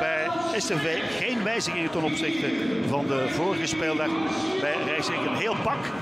bij STV geen wijzigingen ten opzichte van de vorige speeldag. Bij Rijkswijk een heel pak.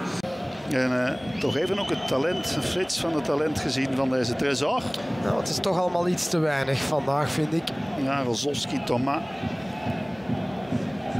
En eh, toch even ook het talent, een flits van het talent gezien van deze Trezor. Nou, het is toch allemaal iets te weinig vandaag, vind ik. Ja, Rozovski, Thomas.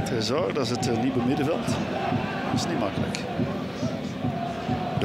Trezor, dat is het eh, nieuwe middenveld. Dat is niet makkelijk.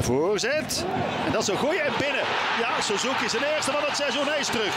Voorzet. En dat is een goeie en binnen. Ja, Suzuki zijn eerste van het seizoen. Is terug.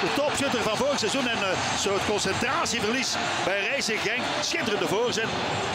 De topschutter van vorig seizoen. En een soort concentratieverlies bij Racing Genk. Schitterende voorzet.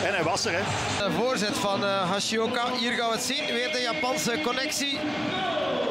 En hij was er, hè. De voorzet van uh, Hashioka. Hier gaan we het zien. Weer de Japanse connectie.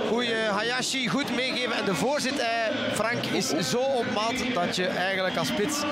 Goeie Hayashi, goed meegeven. En de voorzet, eh, Frank, is zo op maat dat je eigenlijk als spits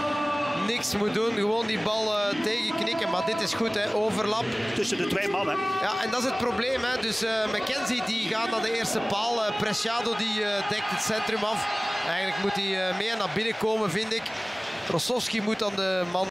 niks moet doen. Gewoon die bal uh, tegenknikken. Maar dit is goed, hè. overlap. Tussen de twee mannen. Ja, en dat is het probleem. Hè. Dus uh, McKenzie die gaat naar de eerste paal. Uh, Preciado die dekt het centrum af. Eigenlijk moet hij meer naar binnen komen, vind ik. Rosowski moet dan de man...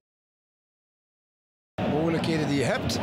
Mogelijkheden die je hebt.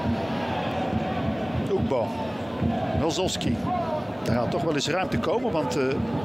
Oekbal. Rosowski. Er gaat toch wel eens ruimte komen, want uh,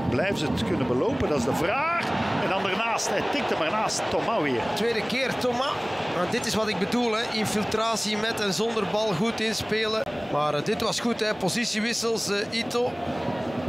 blijven ze het kunnen belopen? Dat is de vraag. En dan ernaast, hij tikt er maar naast, Thomas weer. Tweede keer Thomas. Maar dit is wat ik bedoel, hè. infiltratie met en zonder bal goed inspelen. Maar uh, dit was goed, hè. positiewissels, uh, Ito.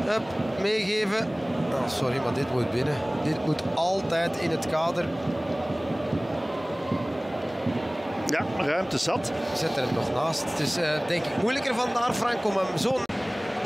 Hup, meegeven. Oh, sorry, maar dit moet binnen. Dit moet altijd in het kader. Ja, ruimte zat. Zet er hem nog naast. Het is denk ik moeilijker vandaar, Frank, om hem zo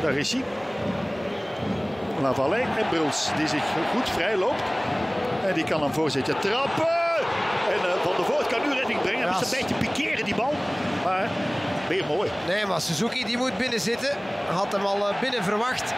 daar is hij. Lavallee en Bruls die zich goed vrij loopt. En die kan een voorzetje trappen. En uh, Van der Voort kan nu redding brengen. Ja. Dus een beetje pikeren die bal. Maar weer mooi. Nee, maar Suzuki die moet binnen zitten. Had hem al uh, binnen verwacht.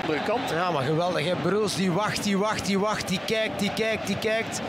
Andere kant. Ja, maar geweldig. Hè? Bruls die wacht, die wacht, die wacht. Die kijkt, die kijkt, die kijkt.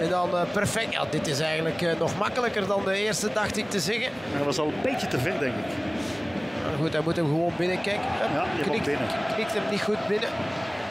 En dan uh, perfect. Ja, dit is eigenlijk nog makkelijker dan de eerste, dacht ik te zeggen. Dat was al een beetje te ver, denk ik. Goed, hij moet hem gewoon binnenkijken. Ja, je knikt, binnen. knikt hem niet goed binnen.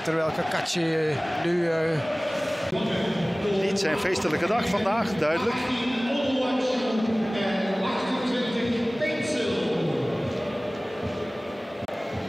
Terwijl Kakatje nu... Uh... Niet zijn feestelijke dag vandaag, duidelijk.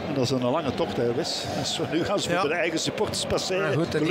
En dat is een lange tocht, hè, Wes. Dus nu gaan ze ja. met hun eigen supporters passeren. Ja, goed, en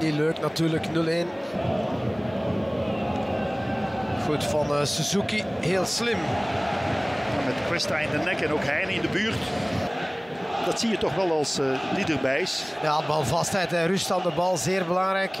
niet leuk natuurlijk, 0-1. Goed van uh, Suzuki, heel slim. Met Questa in de nek en ook Heine in de buurt. Dat zie je toch wel als uh, die erbij is. Ja, balvastheid en rust aan de bal, zeer belangrijk.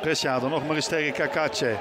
Preciado nog maar eens tegen Kakache.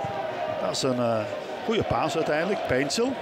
Dat is een uh, goede paas uiteindelijk. Pencil.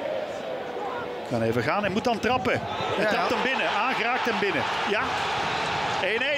Kan even gaan. Hij moet dan trappen. Hij ja, trapt hem binnen. Aangeraakt hem binnen. Ja.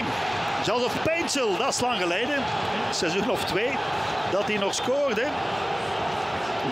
1-1. Joseph Pencil. Dat is lang geleden. Seizoen of twee. Dat hij nog scoorde.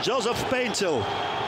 Joseph Pencil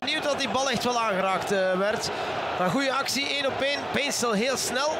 benieuwd dat die bal echt wel aangeraakt uh, werd. Een goede actie, één op één. Peenstel heel snel.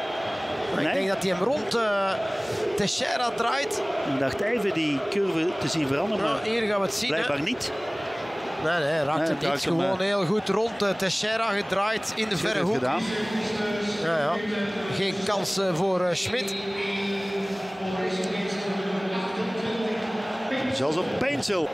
Nee. Ik denk dat hij hem rond uh, Teixeira draait. Ik dacht even die curve te zien veranderen, nou, hier gaan we het zien. Blijkbaar niet. Nee, nee, raakt nee, het niet. Gewoon heel goed rond uh, Teixeira gedraaid in de verre hoek. Gedaan. Ja, ja. Geen kans voor uh, Schmidt. Zelfs op Peensel.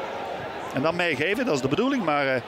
En dan meegeven, dat is de bedoeling, maar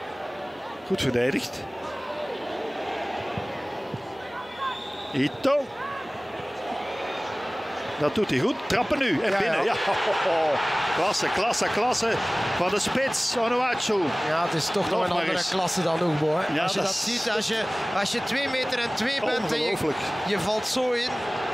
Goed verdedigd. Ito. Dat doet hij goed. Trappen nu. En binnen. Ja. Klasse, klasse, klasse. Van de spits. Onuachu. Ja, het is toch nog, nog een andere klasse dan Oegbo. Ja, als je dat, dat ziet, als je, als je 2 meter en 2 bent en je, je valt zo in.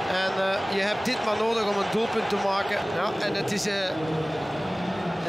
En uh, je hebt dit maar nodig om een doelpunt te maken. Ja, en het is... Uh,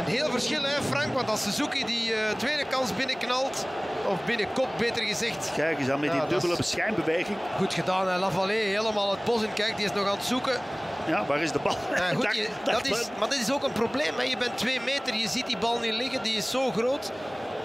een heel verschil, hè, Frank. Want als Suzuki die uh, tweede kans binnenknalt, of binnenkopt beter gezegd. Kijk eens dan met die dubbele schijnbeweging. Goed gedaan, hè. Lavallée helemaal het bos in. Kijk, die is nog aan het zoeken. Ja, waar is de bal? Ja, goed, je, dat is, maar dat is ook een probleem. Hè. Je bent twee meter, je ziet die bal niet liggen. Die is zo groot.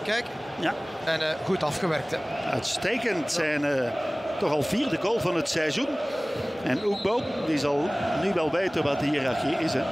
Kijk. Ja. En uh, goed afgewerkt. Hè. Uitstekend. Zijn uh, toch al vierde goal van het seizoen. En Oekbo, die zal nu wel weten wat de hiërarchie is. Hè.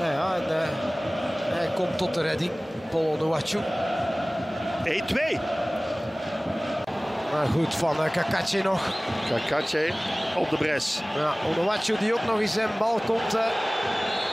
Ja, ja en, uh, hij komt tot de redding. Polo Noachu. 1-2. Maar goed van uh, nog. Kakache op de bres. Ja, Onowachu die ook nog eens zijn bal komt uh,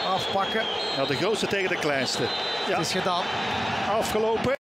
afpakken. Ja, de grootste tegen de kleinste. Ja. Het is gedaan. Afgelopen.